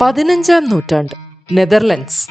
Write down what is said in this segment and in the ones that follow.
പതിനഞ്ചാം നൂറ്റാണ്ട് നെതർലൻഡ്സ്.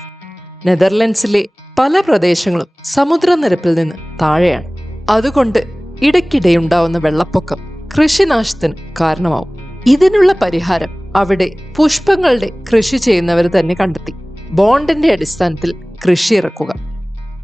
നെതർലൻഡ്സിലെ പല പ്രദേശങ്ങളും സമുദ്രനിരപ്പിൽ നിന്ന് താഴെയാണ്. അതുകൊണ്ട് ഇടയ്ക്കിടെയുണ്ടാവുന്ന വെള്ളപ്പൊക്കം കൃഷിനാശത്തിന് കാരണമാവും. ഇതിനുള്ള പരിഹാരം അവിടെ പുഷ്പങ്ങളുടെ കൃഷി ചെയ്യുന്നവർ തന്നെ കണ്ടെത്തി. ബോണ്ടിന്റെ അടിസ്ഥാനത്തിൽ കൃഷി ഇറക്കുക.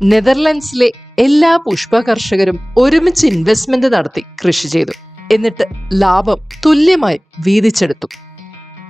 നെതർലൻഡ്സിലെ എല്ലാ പുഷ്പ കർഷകരും ഒരുമിച്ച് ഇൻവെസ്റ്റ്മെന്റ് നടത്തി കൃഷി ചെയ്തു. എന്നിട്ട് ലാഭം തുല്യമായി വീതിച്ചെടുത്തു.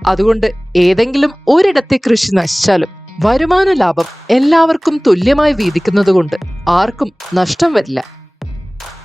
അതുകൊണ്ട് ഏതെങ്കിലും ഒരിടത്തെ കൃഷി നശിച്ചാലും വരുമാന ലാഭം എല്ലാവർക്കും തുല്യമായി വീതിക്കുന്നതുകൊണ്ട് ആർക്കും നഷ്ടം വരില്ല.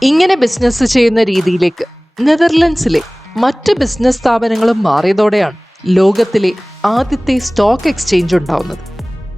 ഇങ്ങനെ ബിസിനസ് ചെയ്യുന്ന രീതിയിലേക്ക് നെതർലൻഡ്സിലെ മറ്റ് ബിസിനസ് സ്ഥാപനങ്ങളും മാറിയതോടെയാണ് ലോകത്തിലെ ആദ്യത്തെ സ്റ്റോക്ക് എക്സ്ചേഞ്ച് ഉണ്ടാവുന്നത്.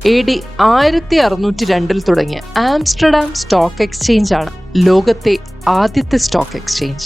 എ ഡി ആയിരത്തി അറുന്നൂറ്റി രണ്ടിൽ തുടങ്ങിയ ആംസ്റ്റർഡാം സ്റ്റോക്ക് എക്സ്ചേഞ്ച് ആണ് ലോകത്തെ ആദ്യത്തെ സ്റ്റോക്ക് എക്സ്ചേഞ്ച്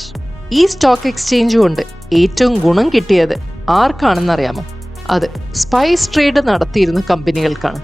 ഈ സ്റ്റോക്ക് എക്സ്ചേഞ്ച് കൊണ്ട് ഏറ്റവും ഗുണം കിട്ടിയത് ആർക്കാണെന്നറിയാമോ? അത് സ്പൈസ് ട്രേഡ് നടത്തിയിരുന്ന കമ്പനികൾക്കാണ്.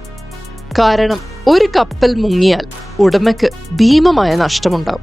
കാരണം ഒരു കപ്പൽ മുങ്ങിയാൽ ഉടമയ്ക്ക് ഭീമമായ നഷ്ടമുണ്ടാവും.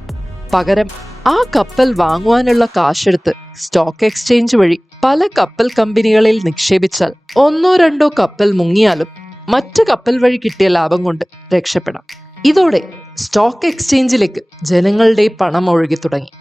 പകരം ആ കപ്പൽ വാങ്ങുവാനുള്ള കാശെടുത്ത് സ്റ്റോക്ക് എക്സ്ചേഞ്ച് വഴി പല കപ്പൽ കമ്പനികളിൽ നിക്ഷേപിച്ചാൽ ഒന്നോ രണ്ടോ കപ്പൽ മുങ്ങിയാലും മറ്റു കപ്പൽ വഴി കിട്ടിയ ലാഭം കൊണ്ട് രക്ഷപ്പെടാം. ഇതോടെ സ്റ്റോക്ക് എക്സ്ചേഞ്ചിലേക്ക് ജനങ്ങളുടെ പണം ഒഴുകി തുടങ്ങി.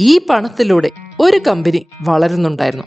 ഈ പണത്തിലൂടെ ഒരു കമ്പനി വളരുന്നുണ്ടായിരുന്നു.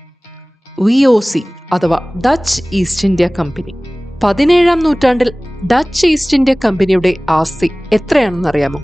വി ഒ സി അഥവാ ഡച്ച് ഈസ്റ്റ് ഇന്ത്യ കമ്പനി പതിനേഴാം നൂറ്റാണ്ടിൽ ഡച്ച് ഈസ്റ്റ് ഇന്ത്യ കമ്പനിയുടെ ആസ്തി എത്രയാണെന്നറിയാമോ?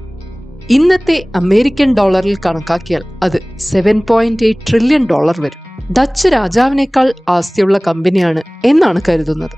ഇന്നത്തെ അമേരിക്കൻ ഡോളറിൽ കണക്കാക്കിയാൽ അത് seven point eight trillion dollar വരും. ഡച്ച് രാജാവിനേക്കാൾ ആസ്തിയുള്ള കമ്പനിയാണ് എന്നാണ് കരുതുന്നത്.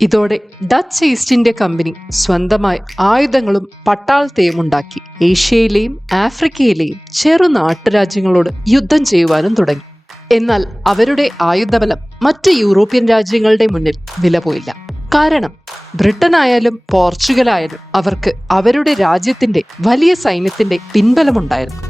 ഇതോടെ ഡച്ച് ഈസ്റ്റ് ഇന്ത്യ കമ്പനി സ്വന്തമായി ആയുധങ്ങളും പട്ടാളത്തെയും ഉണ്ടാക്കി. ഏഷ്യയിലെയും ആഫ്രിക്കയിലെയും ചെറു നാട്ടുരാജ്യങ്ങളോട് യുദ്ധം ചെയ്യുവാനും തുടങ്ങി. എന്നാൽ അവരുടെ ആയുധബലം മറ്റ് യൂറോപ്യൻ രാജ്യങ്ങളുടെ മുന്നിൽ വിലപോയില്ല കാരണം ബ്രിട്ടനായാലും പോർച്ചുഗലായാലും അവർക്ക് അവരുടെ രാജ്യത്തിന്റെ വലിയ സൈന്യത്തിന്റെ പിൻബലമുണ്ടായിരുന്നു.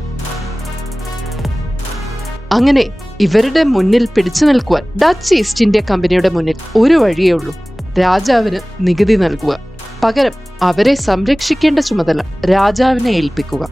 അങ്ങനെ ഇവരുടെ മുന്നിൽ പിടിച്ചു നിൽക്കുവാൻ ഡച്ച് ഈസ്റ്റ് ഇന്ത്യ കമ്പനിയുടെ മുന്നിൽ ഒരു വഴിയേ ഉള്ളൂ രാജാവിന് നികുതി നൽകുക. പകരം അവരെ സംരക്ഷിക്കേണ്ട ചുമതല രാജാവിനെ ഏൽപ്പിക്കുക.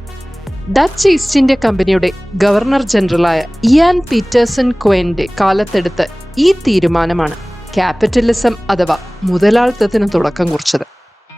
ഡച്ച് ഈസ്റ്റ് ഇന്ത്യ കമ്പനിയുടെ ഗവർണർ ജനറലായ ഇയാൻ പീറ്റേഴ്സൺ ക്വന്റെ കാലത്തെടുത്ത് ഈ തീരുമാനമാണ് ക്യാപിറ്റലിസം അഥവാ മുതലാളിത്തത്തിന് തുടക്കം കുറിച്ചത്.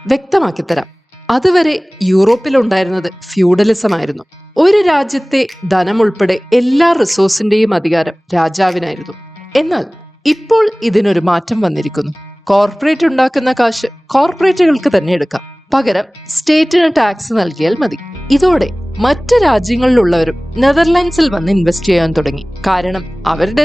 വ്യക്തമാക്കി തരാം. അതുവരെ യൂറോപ്പിലുണ്ടായിരുന്നത് ഫ്യൂഡലിസം ആയിരുന്നു. ഒരു രാജ്യത്തെ ധനം ഉൾപ്പെടെ എല്ലാ റിസോഴ്സിന്റെയും അധികാരം രാജാവിനായിരുന്നു. എന്നാൽ ഇപ്പോൾ ഇതിനൊരു മാറ്റം വന്നിരിക്കുന്നു. കോർപ്പറേറ്റ് ഉണ്ടാക്കുന്ന കാശ് കോർപ്പറേറ്റുകൾക്ക് തന്നെ എടുക്കാം. പകരം സ്റ്റേറ്റിന് ടാക്സ് നൽകിയാൽ മതി. ഇതോടെ മറ്റ് രാജ്യങ്ങളിലുള്ളവരും നെതർലാൻഡ്സിൽ വന്ന് ഇൻവെസ്റ്റ് ചെയ്യാൻ തുടങ്ങി. കാരണം അവരുടെ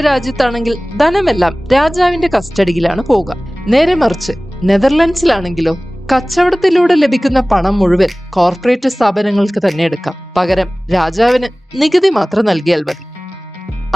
രാജ്യത്താണെങ്കിൽ ധനമെല്ലാം രാജാവിന്റെ കസ്റ്റഡിയിലാണ് പോവുക. നേരെ മറിച്ച് നെതർലാൻഡ്സിലാണെങ്കിലോ കച്ചവടത്തിലൂടെ ലഭിക്കുന്ന പണം മുഴുവൻ കോർപ്പറേറ്റ് സ്ഥാപനങ്ങൾക്ക് തന്നെ എടുക്കാം. പകരം രാജാവിന് നികുതി മാത്രം നൽകിയാൽ മതി.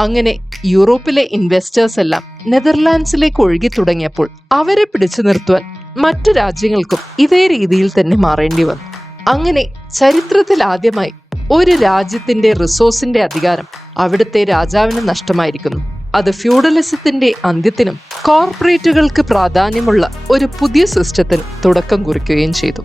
അങ്ങനെ യൂറോപ്പിലെ ഇൻവെസ്റ്റേഴ്സ് എല്ലാം നെതർലാൻഡ്സിലേക്ക് ഒഴുകി തുടങ്ങിയപ്പോൾ അവരെ പിടിച്ചു നിർത്തുവാൻ മറ്റു രാജ്യങ്ങൾക്കും ഇതേ രീതിയിൽ തന്നെ മാറേണ്ടി വന്നു. അങ്ങനെ ചരിത്രത്തിൽ ആദ്യമായി ഒരു രാജ്യത്തിന്റെ റിസോഴ്സിന്റെ അധികാരം അവിടുത്തെ രാജാവിന് നഷ്ടമായിരിക്കുന്നു. അത് ഫ്യൂഡലിസത്തിന്റെ അന്ത്യത്തിനും കോർപ്പറേറ്റുകൾക്ക് പ്രാധാന്യമുള്ള ഒരു പുതിയ സിസ്റ്റത്തിന് തുടക്കം കുറിക്കുകയും ചെയ്തു.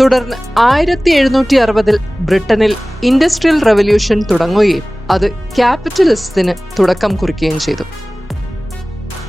തുടർന്ന് ആയിരത്തി എഴുന്നൂറ്റി അറുപതിൽ ബ്രിട്ടനിൽ ഇൻഡസ്ട്രിയൽ റവല്യൂഷൻ തുടങ്ങുകയും അത് ക്യാപിറ്റലിസത്തിന് തുടക്കം കുറിക്കുകയും ചെയ്തു.